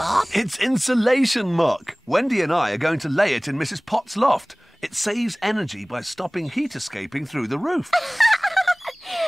Bob? It's insulation muck. Wendy and I are going to lay it in Mrs. Potts' loft. It saves energy by stopping heat escaping through the roof.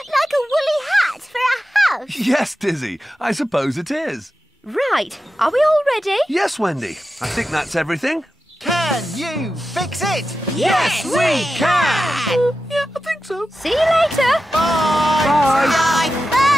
Like a woolly hat for a house. yes, Dizzy, I suppose it is. Right, are we all ready? Yes, Wendy. I think that's everything. Can you fix it? Yes, we can! Yeah, I think so. See you later. Bye. Bye. Bye.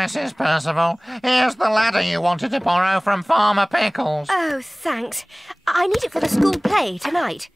Mrs. Percival. Here's the ladder you wanted to borrow from Farmer Pickles. Oh, thanks. I need it for the school play tonight.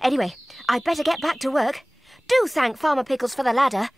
Anyway, I'd better get back to work. Do thank Farmer Pickles for the ladder.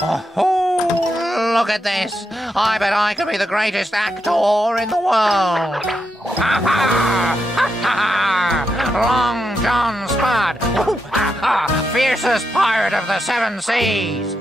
Oh, look at this. I bet I could be the greatest actor in the world. Ha ha! Ha ha! Long John Spud. Ooh, ha ha! Fiercest pirate of the seven seas.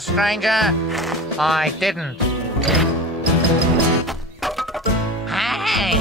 Stranger? I didn't. Hey,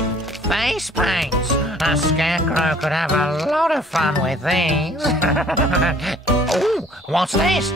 face paints. A scarecrow could have a lot of fun with these. oh, what's this?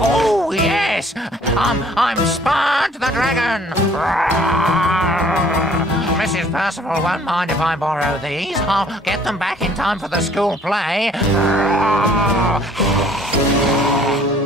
Oh, yes! I'm, I'm Spud the Dragon! Mrs. Percival won't mind if I borrow these. I'll get them back in time for the school play.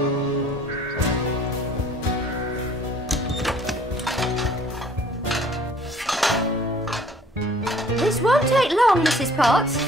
take long, Mrs. Potts.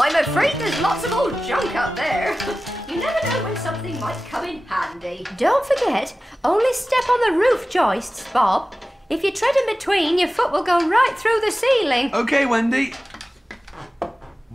I'm afraid there's lots of old junk up there. you never know when something might come in handy. Don't forget, only step on the roof joists, Bob. If you tread in between, your foot will go right through the ceiling. Okay, Wendy.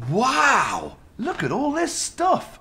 Wow! Look at all this stuff.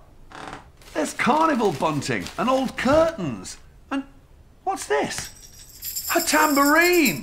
There's carnival bunting and old curtains. And what's this? A tambourine!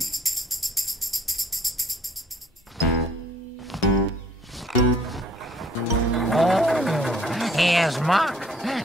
Muck.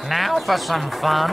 Now for some fun.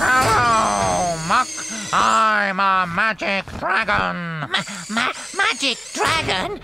Hello, Muck. I'm a magic dragon. Ma- ma- magic dragon?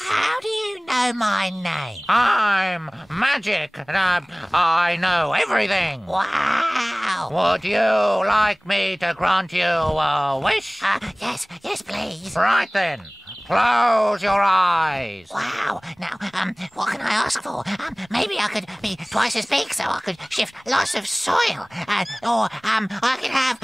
How do you know my name? I'm magic. Uh, I know everything. Wow. Would you like me to grant you a wish? Uh, yes, yes, please. Right then. Close your eyes. Wow. Now, um, what can I ask for? Um, maybe I could be twice as big so I could shift lots of soil. Uh, or, um, I could have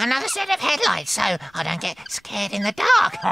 another set of headlights so I don't get scared in the dark.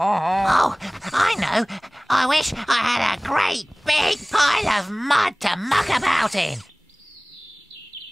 oh, I know. I wish I had a great big pile of mud to muck about in.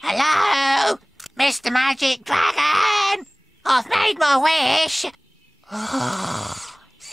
Hello? Mr. Magic Dragon? I've made my wish.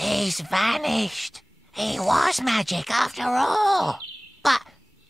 He's vanished. He was magic after all. But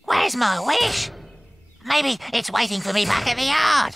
where's my wish? Maybe it's waiting for me back at the yard.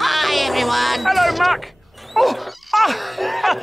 Hi, everyone. Hello, Muck. Oh, um,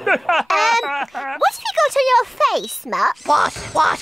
What have you got on your face, Muck? What? What?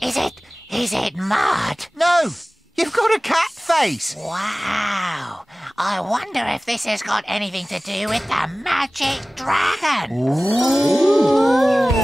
Is it? Is it mud? No, you've got a cat face. Wow. I wonder if this has got anything to do with the magic dragon. Ooh!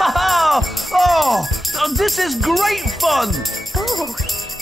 Ha Oh, oh, this is great fun! Oh,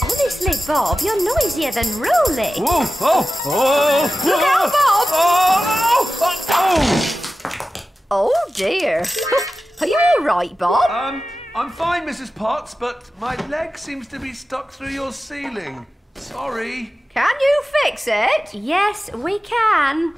honestly, Bob, you're noisier than Rolly. Whoa, oh, oh! Look out, Bob! Oh, oh, oh, Oh dear. Are you all right, Bob? Um, I'm fine, Mrs. Potts, but my leg seems to be stuck through your ceiling. Sorry. Can you fix it? Yes, we can.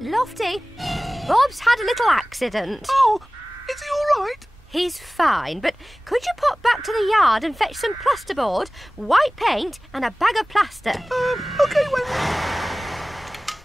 Lofty, Bob's had a little accident. Oh, is he all right? He's fine, but could you pop back to the yard and fetch some plasterboard, white paint, and a bag of plaster? Um, okay, Wendy.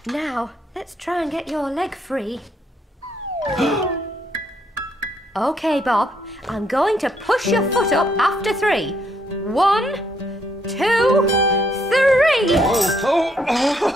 Now, let's try and get your leg free. okay, Bob, I'm going to push your foot up after three. One, two, three. Oh, oh,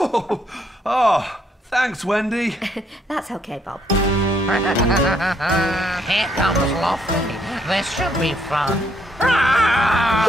oh, oh, thanks, Wendy. That's okay, Bob. Here comes Lofty. This should be fun. Ah!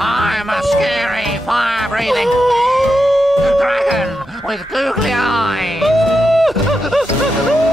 I'm a scary, fire-breathing dragon with googly eyes.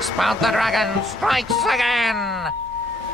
Spud the dragon strikes again.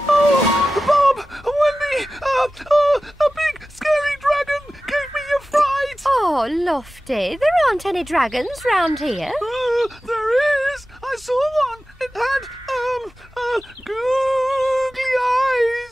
Oh, Bob, Wendy, uh, uh, a big scary dragon gave me a fright. Oh, Lofty, there aren't any dragons round here. Uh, there is. I saw one. It had, um, uh, googly eyes.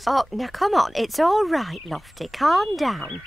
Oh, now come on, it's all right, Lofty. Calm down.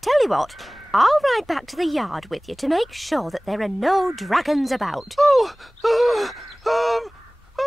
Tell you what, I'll ride back to the yard with you to make sure that there are no dragons about. Oh, uh, um,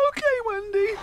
okay, Wendy.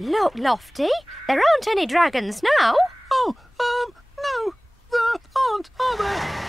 Look, Lofty, there aren't any dragons now. Oh, um, no, there aren't, are there?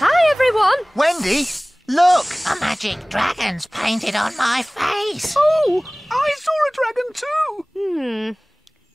Hi, everyone. Wendy, look! A magic dragon's painted on my face. Oh, I saw a dragon too. Hmm.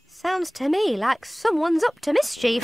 Sounds to me like someone's up to mischief.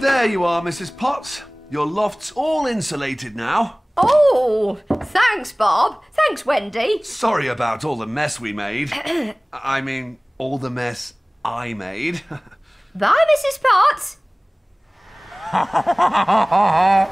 There you are, Mrs. Potts. Your loft's all insulated now. Oh, thanks, Bob. Thanks, Wendy. Sorry about all the mess we made. I mean, all the mess I made. Bye, Mrs. Potts. Ah!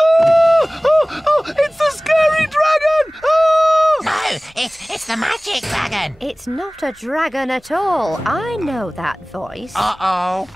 oh, oh, it's the scary dragon! Oh! No, it's it's the magic dragon. It's not a dragon at all. I know that voice. Uh-oh.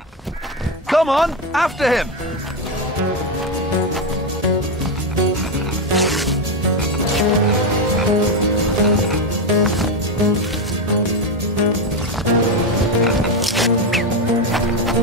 Come on, after him.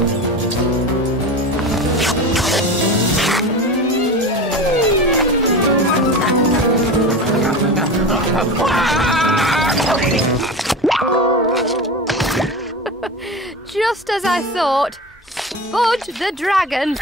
Just as I thought. Spud the dragon.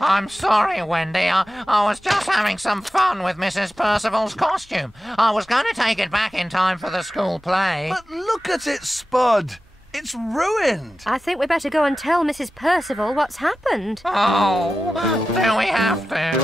I'm sorry, Wendy. I, I was just having some fun with Mrs. Percival's costume. I was going to take it back in time for the school play. But look at it, Spud. It's ruined. I think we better go and tell Mrs. Percival what's happened. Oh, do we have to?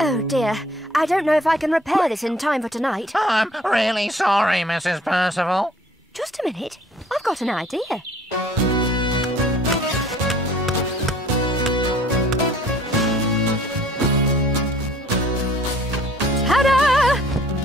Oh dear. I don't know if I can repair this in time for tonight. I'm really sorry, Mrs. Percival. Just a minute. I've got an idea.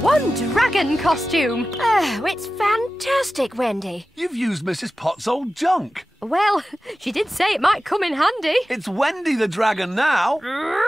One dragon costume. Oh, it's fantastic, Wendy. You've used Mrs. Potts' old junk. Well, she did say it might come in handy. It's Wendy the dragon now. Help!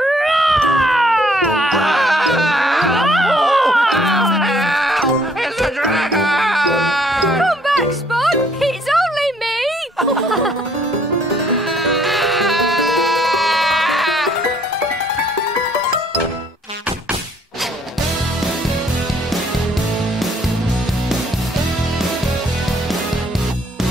It's a dragon! Come back, Spud. It's only me.